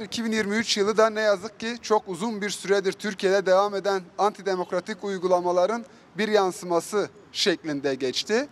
2023 yılı da ne yazık ki çok uzun bir süredir Türkiye'de devam eden antidemokratik uygulamaların bir yansıması şeklinde geçti.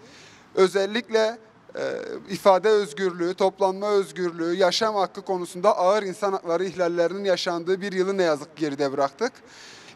Özellikle e, ifade özgürlüğü, toplanma özgürlüğü, yaşam hakkı konusunda ağır insan hakları ihlallerinin yaşandığı bir yılı ne yazık ki geride bıraktık.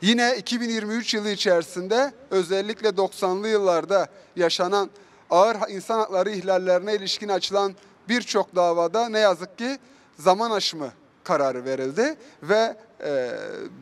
Yine 2023 yılı içerisinde özellikle 90'lı yıllarda yaşanan ağır insan hakları ihlallerine ilişkin açılan birçok davada ne yazık ki zaman aşımı kararı verildi ve e,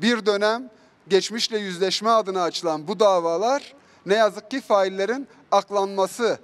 bir dönem geçmişle yüzleşme adına açılan bu davalar ne yazık ki faillerin aklanması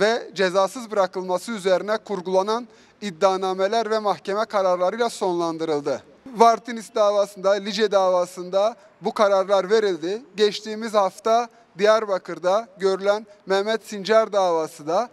ve cezasız bırakılması üzerine kurgulanan iddianameler ve mahkeme kararlarıyla sonlandırıldı. Vartinis davasında, Lice davasında bu kararlar verildi. Geçtiğimiz hafta Diyarbakır'da görülen Mehmet Sincar davası da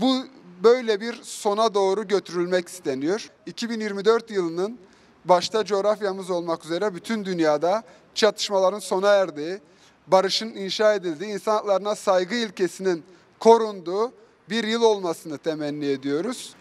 bu böyle bir sona doğru götürülmek isteniyor. 2024 yılının başta coğrafyamız olmak üzere bütün dünyada çatışmaların sona erdiği, barışın inşa edildiği, insan haklarına saygı ilkesinin korunduğu bir yıl olmasını temenni ediyoruz.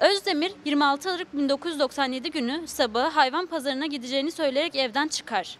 Özdemir 26 Aralık 1997 günü sabahı hayvan pazarına gideceğini söyleyerek evden çıkar.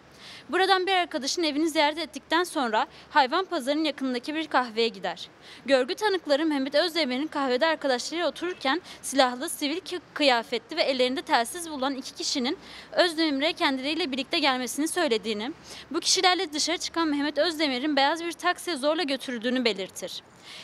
Buradan bir arkadaşın evini ziyaret ettikten sonra hayvan pazarının yakınındaki bir kahveye gider. Görgü tanıkları Mehmet Özdemir'in kahvede arkadaşlarıyla otururken silahlı, sivil kıyafetli ve ellerinde telsiz bulunan iki kişinin Özdemir'e kendileriyle birlikte gelmesini söylediğini, bu kişilerle dışarı çıkan Mehmet Özdemir'in beyaz bir taksiye zorla götürüldüğünü belirtir.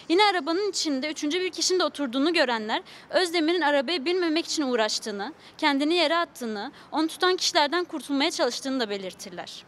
Yine arabanın içinde üçüncü bir kişinin de oturduğunu görenler Özdemir'in arabaya binmemek için uğraştığını, kendini yere attığını, onu tutan kişilerden kurtulmaya çalıştığını da belirtirler.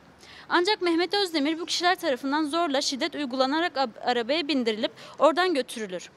Ancak Mehmet Özdemir bu kişiler tarafından zorla şiddet uygulanarak arabaya bindirilip oradan götürülür.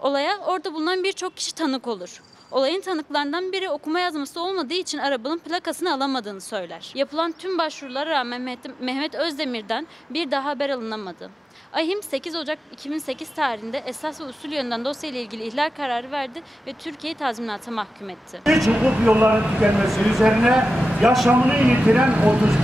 Olaya orada bulunan birçok kişi tanık olur. Olayın tanıklarından biri okuma yazması olmadığı için arabanın plakasını alamadığını söyler. Yapılan tüm başvurulara rağmen Mehmet Özdemir'den bir daha haber alınamadı. AHİM 8 Ocak 2008 tarihinde esas ve usul yönünden dosyayla ilgili ihlal kararı verdi ve Türkiye'yi tazminata mahkum etti. İç hukuk yolların tükenmesi üzerine yaşamını yitiren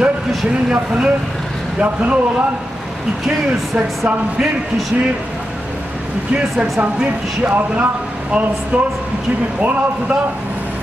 34 kişinin yakını yakını olan 281 kişi 281 kişi adına Ağustos 2016'da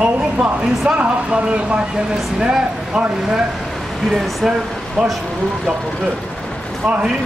Avrupa İnsan Hakları Mahkemesi'ne AİM'e bireysel başvuru yapıldı. AİM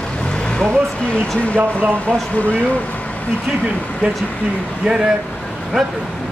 Roboski için yapılan başvuruyu iki gün geciktiği yere reddetti.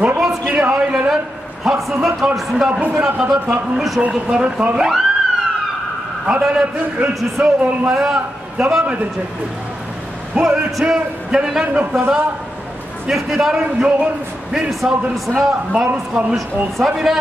Roboskili aileler haksızlık karşısında bugüne kadar takılmış oldukları tavır adaletin ölçüsü olmaya devam edecektir. Bu ölçü gelinen noktada iktidarın yoğun bir saldırısına maruz kalmış olsa bile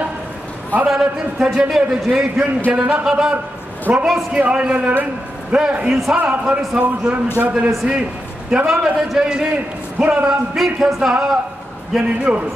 adaletin tecelli edeceği gün gelene kadar Roboski ailelerin ve insan hakları savunucuların mücadelesi devam edeceğini buradan bir kez daha yeniliyoruz.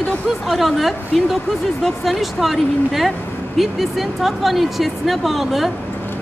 ...29 Aralık 1993 tarihinde Bitlis'in Tatvan ilçesine bağlı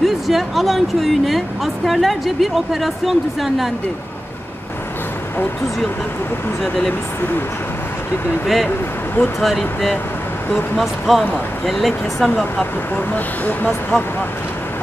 Düzce Alan köyüne askerlerce bir operasyon düzenlendi. 30 yıldır hukuk mücadelemiz sürüyor. Ve bu tarihte Korkmaz Tağma, Kelle Kesen lakaplı Korkmaz Tağma,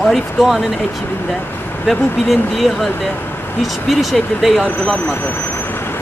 Arif Doğan'ın ekibinde ve bu bilindiği halde hiçbir şekilde yargılanmadı.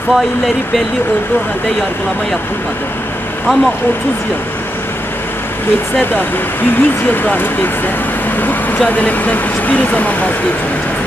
Failleri belli olduğu halde yargılama yapılmadı. Ama 30 yıl geçse dahi, bir 100 yıl dahi geçse hukuk mücadelemizden hiçbir zaman vazgeçmeyeceğiz.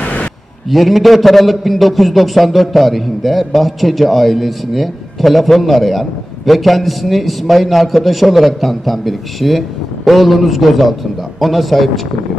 24 Aralık 1994 tarihinde Bahçeci ailesini telefonla arayan ve kendisini İsmail'in arkadaşı olarak tanıtan bir kişi oğlunuz gözaltında ona sahip çıkın diyor.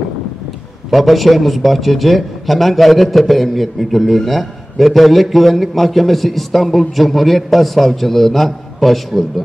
Baba Şehmuz Bahçeci hemen Gayrettepe Emniyet Müdürlüğü'ne ve Devlet Güvenlik Mahkemesi İstanbul Cumhuriyet Başsavcılığına başvurdu.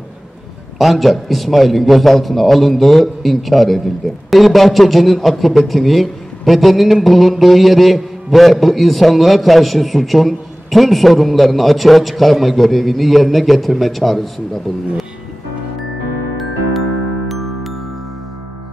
Ancak İsmail'in gözaltına alındığı inkar edildi. İl Bahçeci'nin akıbetini, bedeninin bulunduğu yeri ve bu insanlığa karşı suçun tüm sorunlarını açığa çıkarma görevini yerine getirme çağrısında bulunuyor.